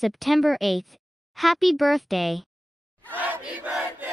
September 8th. Happy birthday. Happy birthday!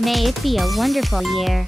May it be a wonderful year.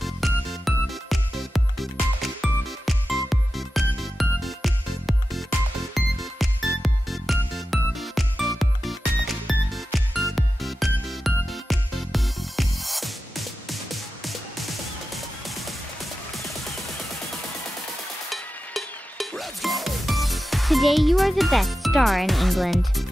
Today you are the best star in England.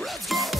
Let's go!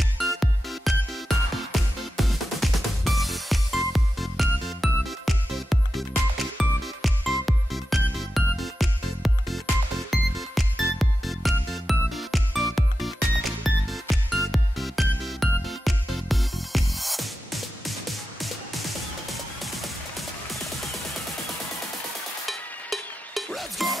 Let's go.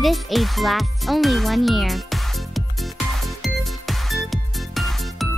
This age lasts only one year.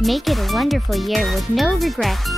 Make it a wonderful year with no regrets.